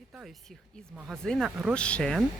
Вітаю всіх із магазина Рошен.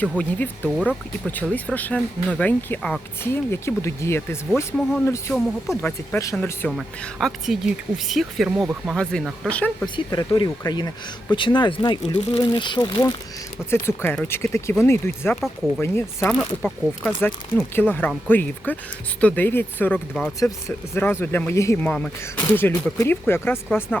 Сьогодні вівторок і почались в Рошен новенькі акції, які будуть діяти з 8.07 по 21.07. Акції діють у всіх фірмових магазинах Рошен по всій території України. Починаю з найулюбленішого. Оце цукерочки такі. Вони йдуть запаковані. Саме упаковка за ну, кілограм корівки 109,42. Це зразу для моєї мами. Дуже любить корівку. Якраз класна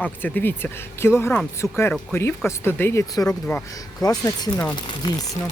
акція. Дивіться, кілограм цукерок корівка 109,42. Класна ціна, дійсно.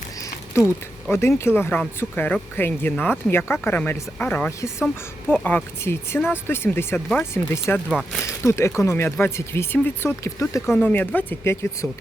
Тут 1 кілограм цукерок кендінат, м'яка карамель з арахісом по акції. Ціна 172,72. Тут економія 28%, тут економія 25%.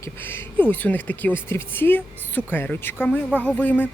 І ось у них такі острівці з цукерочками ваговими.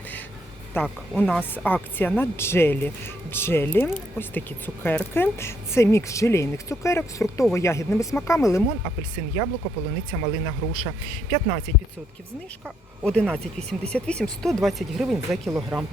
Так, у нас акція на джелі. Джелі, ось такі цукерки. Це мікс желейних цукерок з фруктово-ягідними смаками, лимон, апельсин, яблуко, полуниця, малина, груша. 15% знижка, 11,88, 120 гривень за кілограм.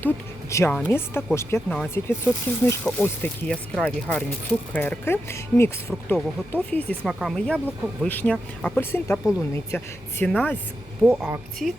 Тут джаміс, також 15% знижка. Ось такі яскраві гарні цукерки. Мікс фруктового тофі зі смаками яблуко, вишня, апельсин та полуниця. Ціна з по акції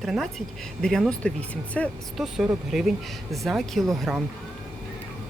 13,98. Це 140 гривень за кілограм.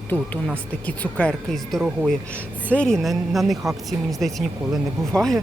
Тут у нас такі цукерки із дорогої серії. На, на них акції, мені здається, ніколи не буває.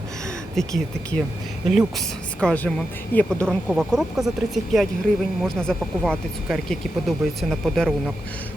Такі, такі люкс, скажімо. Є подарункова коробка за 35 гривень. Можна запакувати цукерки, які подобаються на подарунок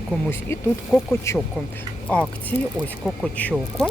комусь. І тут коко-чоко. Акції, ось коко-чоко,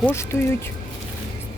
коштують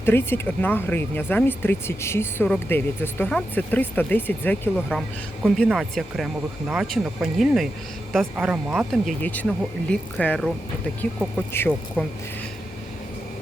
31 гривня замість 36,49 за 100 грам. Це 310 за кілограм. Комбінація кремових начинок, ванільної та з ароматом яєчного лікеру. Отакі кокочоко.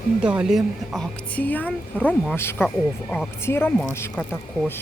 Далі акція Ромашка. О, в акції Ромашка також.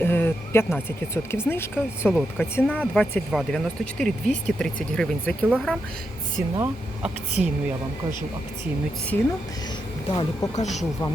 Е, 15% знижка, солодка ціна 22,94, 230 гривень за кілограм. Ціна акційну, я вам кажу, акційну ціну. Далі покажу вам.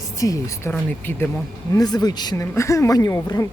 З цієї сторони підемо незвичним маневром.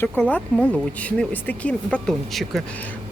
Шоколад молочний, ось такі батончики.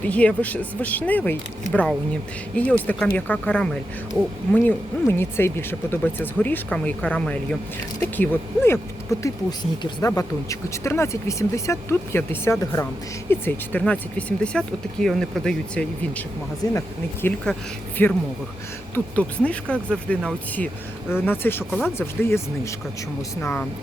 Є виш- з вишневий брауні і є ось така м'яка карамель. О, мені, ну, мені цей більше подобається з горішками і карамелью. Такі от, ну як по типу снікерс, да, батончики. 14,80, тут 50 грам. І цей 14,80, отакі вони продаються і в інших магазинах, не тільки фірмових. Тут топ-знижка, як завжди, на оці, е, на цей шоколад завжди є знижка чомусь на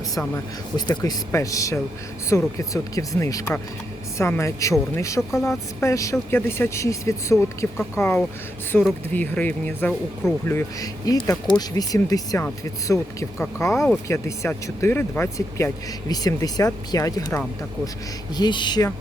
саме ось такий спешл, 40% знижка. Саме чорний шоколад спешл 56% какао 42 гривні за округлюю. І також 80% какао 54,25, 85 грам також. Є ще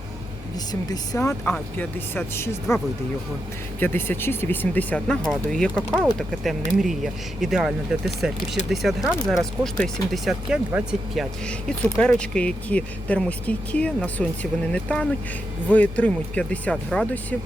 80, а 56, два види його. 56 і 80. Нагадую, є какао, таке темне мрія, ідеально для десертів. 60 грам зараз коштує 75-25. І цукерочки, які термостійкі, на сонці вони не тануть, витримують 50 градусів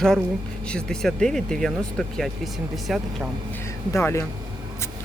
жару 69,95, 80 грам. Далі.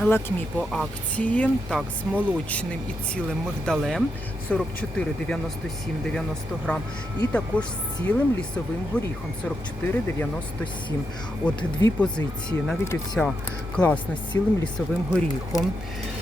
Лакмі по акції, так, з молочним і цілим мигдалем 44,97,90 грам. І також з цілим лісовим горіхом 44,97. От дві позиції. Навіть оця класна з цілим лісовим горіхом.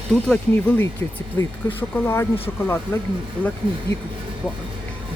Тут лакмі великі ці плитки шоколадні, шоколад лакмі, Big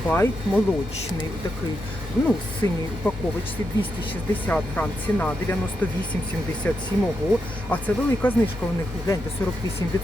Байт молочний, такий, ну, в синій упаковочці 260 грам, ціна 98,77 ого. А це велика знижка у них, гляньте,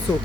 48%.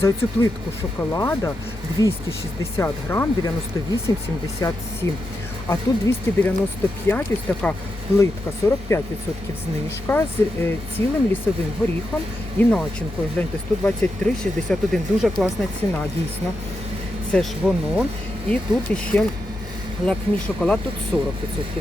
За цю плитку шоколада 260 грам, 98,77. А тут 295, ось така плитка, 45% знижка з е, цілим лісовим горіхом і начинкою. Гляньте, 123,61. Дуже класна ціна, дійсно. Це ж воно. І тут іще лакмі шоколад, тут 40%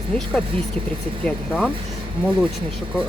знижка, 235 грам. Молочний е,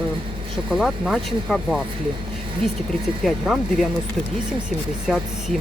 шоколад, начинка вафлі. 235 грам, 98,77.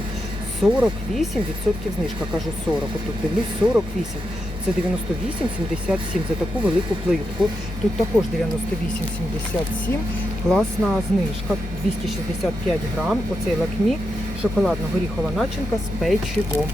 48% знижка, кажу 40. Тут дивлюсь 48. Це 98,77 за таку велику плитку. Тут також 98,77. Класна знижка. 265 грам. Оцей лакмі, шоколадно-горіхова начинка з печивом.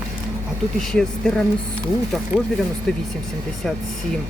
А тут іще з тирамісу, також 98,77.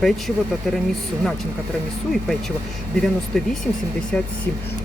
печиво та тирамісу, начинка тирамісу і печиво 98,77.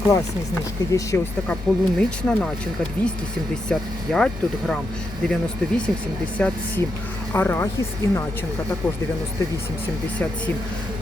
Класні знижки. Є ще ось така полунична начинка 275 тут грам, 98,77. Арахіс і начинка також 98,77.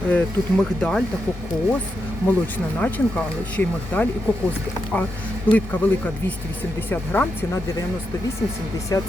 Е, Тут мигдаль та кокос, молочна начинка, але ще й мигдаль і кокос. А плитка велика 280 грам, ціна 98,77.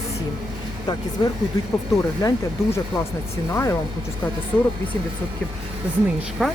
Так, і зверху йдуть повтори. Гляньте, дуже класна ціна, я вам хочу сказати, 48% знижка.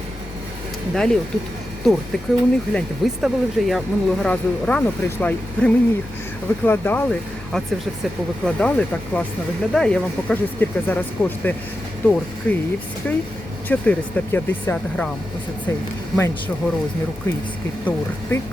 Далі тут тортики у них, гляньте, виставили вже. Я минулого разу рано прийшла і при мені їх викладали, а це вже все повикладали, так класно виглядає. Я вам покажу, скільки зараз коштує торт київський. 450 грам, ось оцей меншого розміру київський тортик.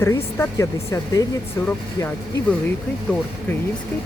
359,45 і великий торт київський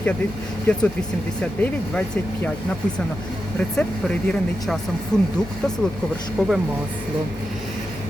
589,25. Написано рецепт перевірений часом фундук та солодковершкове масло.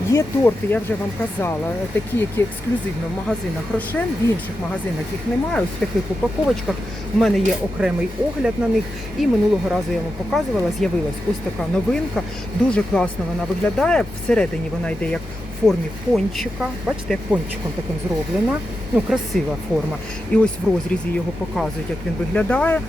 Є торти, я вже вам казала, такі, які ексклюзивно в магазинах Рошен, в інших магазинах їх немає. Ось в таких упаковочках. У мене є окремий огляд на них. І минулого разу я вам показувала, з'явилась ось така новинка. Дуже класно вона виглядає. Всередині вона йде як в формі пончика. Бачите, як пончиком таким зроблена. Ну, красива форма. І ось в розрізі його показують, як він виглядає.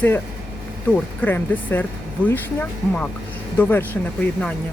Це торт, крем-десерт, вишня, мак. Довершене поєднання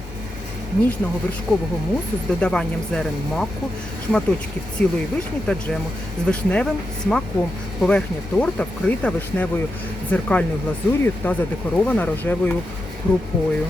ніжного вершкового мусу з додаванням зерен маку, шматочків цілої вишні та джему з вишневим смаком. Поверхня торта вкрита вишневою дзеркальною глазур'ю та задекорована рожевою крупою.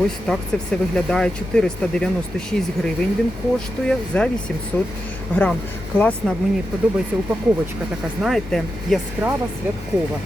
Ось так це все виглядає. 496 гривень він коштує за 800 грам. Класна, мені подобається упаковочка така, знаєте, яскрава, святкова.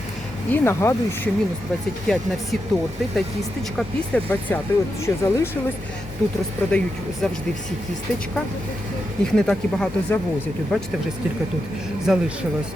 І нагадую, що мінус 25 на всі торти та тістечка після 20-ї. От що залишилось, тут розпродають завжди всі тістечка. Їх не так і багато завозять. От бачите, вже скільки тут залишилось.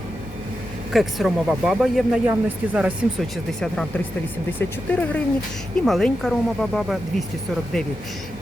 Кекс ромова баба є в наявності. Зараз 760 грам 384 гривні. І маленька ромова баба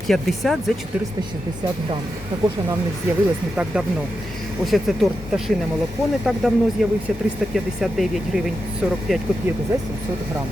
249,50 за 460 грам. Також вона в них з'явилась не так давно. Ось це торт пташине молоко не так давно з'явився 359 гривень 45 копійок за 700 грам.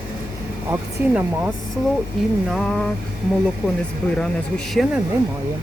Акцій на масло і на молоко не збиране, згущене немає.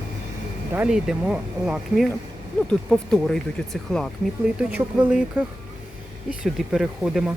Далі йдемо лакмі. Ну тут повтори йдуть оцих лакмі плиточок великих. І сюди переходимо.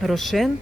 Рошен,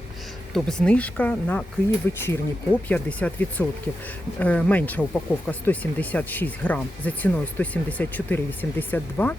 топ-знижка на Київ вечірній по 50%. Е, Менша упаковка 176 грам за ціною 174,82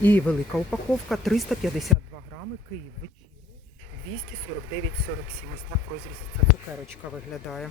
і велика упаковка 352 грами Київ вечірній 249,47. Ось так в розрізі ця цукерочка виглядає.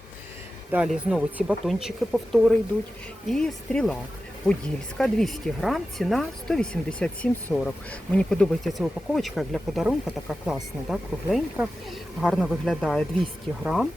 Далі знову ці батончики повтори йдуть. І стрілак. Подільська 200 грам, ціна 187,40. Мені подобається ця упаковочка для подарунка, така класна, так, кругленька, гарно виглядає 200 грам,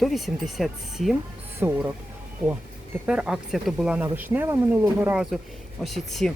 187,40. О, тепер акція то була на вишнева минулого разу. Ось ці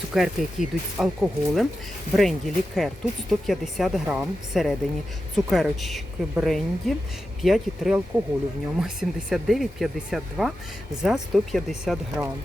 цукерки, які йдуть з алкоголем. Бренді лікер. Тут 150 грам всередині. Цукерочки бренді, 5,3 алкоголю в ньому. 79,52 за 150 грам.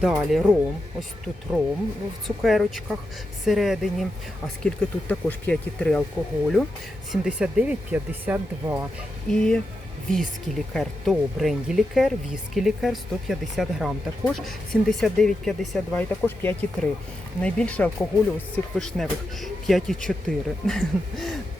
Далі ром. Ось тут ром в цукерочках всередині. А скільки тут також 5,3 алкоголю. 79,52. І Віскі лікер, то бренді лікер, віскі лікер 150 грам, також 79,52 і також 5,3. Найбільше алкоголю ось цих вишневих 5,4.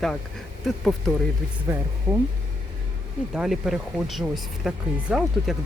Так, тут повтори йдуть зверху. І далі переходжу ось в такий зал. Тут як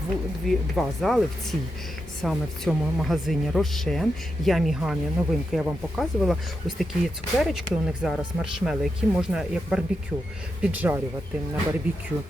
два зали в цій, саме в цьому магазині Рошен. Ямі Гамі, новинку я вам показувала. Ось такі є цукерочки у них зараз, маршмели, які можна як барбекю піджарювати на барбекю.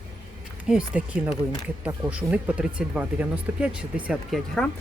І ось такі новинки також. У них по 32,95, 65 грам.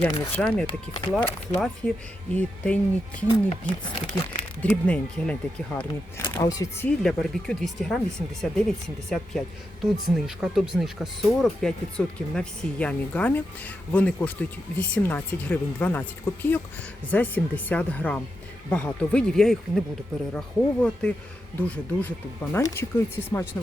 Ямі джамі, такі фла, флафі і тенні тінні біц, такі дрібненькі, гляньте, які гарні. А ось оці для барбекю 200 грам 89,75. Тут знижка, топ-знижка 45% на всі ямі гамі. Вони коштують 18 гривень 12 копійок за 70 грам. Багато видів, я їх не буду перераховувати. Дуже-дуже тут бананчики ці смачно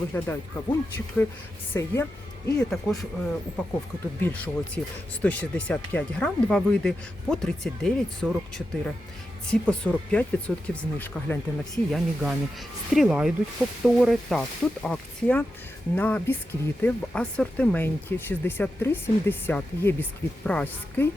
виглядають, кавунчики, все є. І також е, упаковки тут більшого ці 165 грам, два види по 39,44. Ці по 45% знижка. Гляньте на всі ямігамі. Стріла йдуть повтори. Так, тут акція на бісквіти в асортименті 63,70. Є бісквіт праський.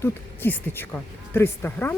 Тут тістечка 300 грам.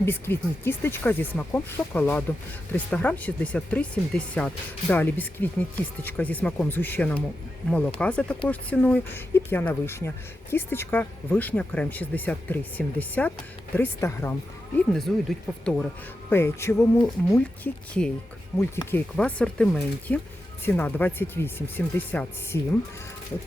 Бісквітні тістечка зі смаком шоколаду 300 грам 63,70. Далі бісквітні тістечка зі смаком згущеного молока за також ціною. І п'яна вишня. Тістечка вишня крем 63,70 300 грам. І внизу йдуть повтори. Печивому мультікейк. Мультікейк в асортименті. Ціна 28,77,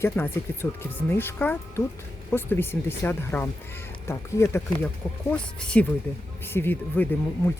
15% знижка. Тут по 180 грам. Так, є такий як кокос, всі види. Всі від, види му-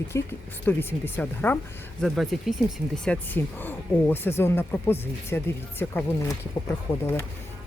180 грам за 28,77. О, сезонна пропозиція. Дивіться, кавуни, які поприходили.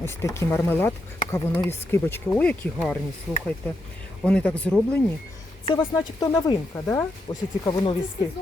Ось такі мармелад, кавунові скибочки. Ой, які гарні, слухайте. Вони так зроблені. Це у вас начебто новинка, да? Ось ці кавунові скибочки.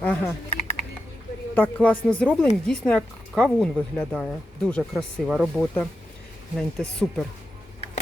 Ага. Так класно зроблені, дійсно як кавун виглядає. Дуже красива робота. Гляньте, супер.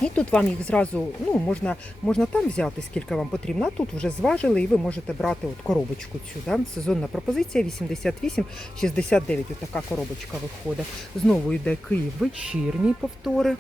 І тут вам їх зразу ну, можна, можна там взяти, скільки вам потрібно, а тут вже зважили, і ви можете брати от коробочку цю. Да? Сезонна пропозиція 88,69. Отака коробочка виходить. Знову йде Київ вечірній повтори.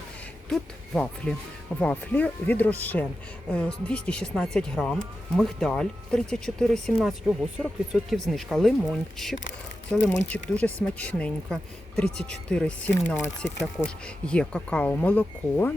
Тут вафлі. Вафлі від Рошен. Е, 216 грам, мигдаль 34,17, ого, 40% знижка. Лимончик. Це лимончик дуже смачненько. 34,17 також є какао молоко.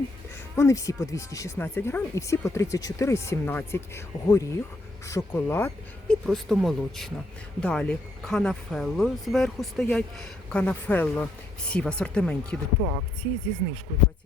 Вони всі по 216 грам і всі по 34,17. Горіх, шоколад і просто молочна. Далі канафелло зверху стоять. Канафелло всі в асортименті йдуть по акції зі знижкою 28%.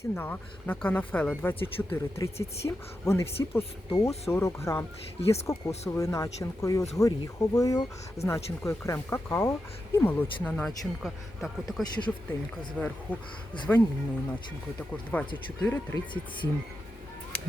Ціна на канафело 24,37, вони всі по 140 грам. Є з кокосовою начинкою, з горіховою, з начинкою крем какао і молочна начинка. Так, от така ще жовтенька зверху, з ванільною начинкою, також 24,37.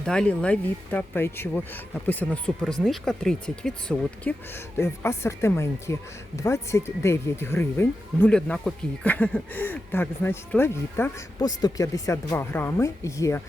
Далі лавіта печиво. Написано суперзнижка 30%. Е, В асортименті 29 гривень, 0,1 копійка. Так, значить, лавіта по 152 грами є.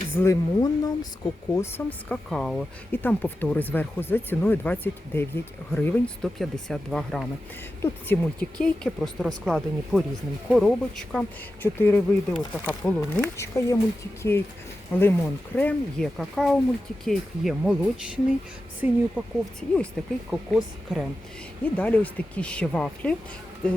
З лимоном, з кокосом, з какао. І там повтори зверху за ціною 29 гривень 152 грами. Тут ці мультикейки просто розкладені по різним коробочкам. Чотири види. Ось така полуничка є мультикейк, лимон крем, є какао мультикейк, є молочний в синій упаковці і ось такий кокос крем. І далі ось такі ще вафлі. Е,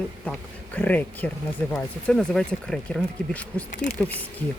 Так, крекер називається. Це називається крекер. Вони такі більш хрусткі і товсті.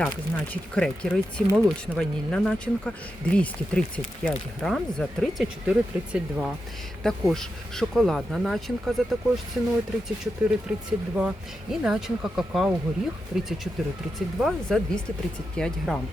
Так, значить, крекери, ці молочно-ванільна начинка 235 грам за 34,32. Також шоколадна начинка за такою ж ціною 34,32. І начинка какао-горіх 34,32 за 235 грам.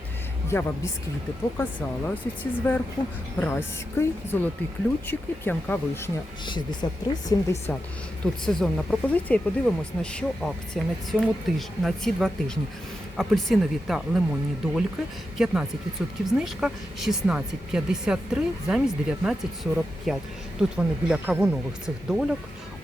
Я вам бісквіти показала, ось ці зверху. Праський, золотий ключик і п'янка вишня 63,70. Тут сезонна пропозиція і подивимось, на що акція на цьому тижні, на ці два тижні. Апельсинові та лимонні дольки 15% знижка 16,53 замість 19,45. Тут вони біля кавунових цих дольок.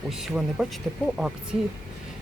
Ось вони, бачите, по акції.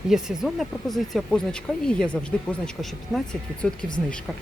Є сезонна пропозиція, позначка і є завжди позначка, що 15% знижка.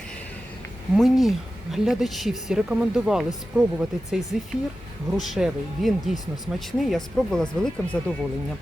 Мені глядачі всі рекомендували спробувати цей зефір грушевий. Він дійсно смачний. Я спробувала з великим задоволенням.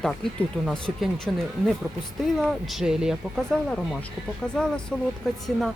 Так, і тут у нас, щоб я нічого не, не пропустила, джелія показала, ромашку показала, солодка ціна.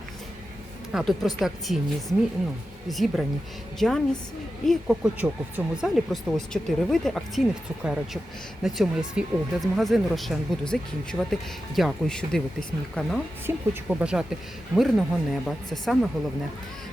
А тут просто акційні змі, ну, зібрані джаміс і кокочоко. В цьому залі просто ось чотири види акційних цукерочок. На цьому я свій огляд з магазину Рошен буду закінчувати. Дякую, що дивитесь мій канал. Всім хочу побажати мирного неба. Це саме головне.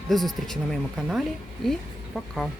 До зустрічі на моєму каналі і пока.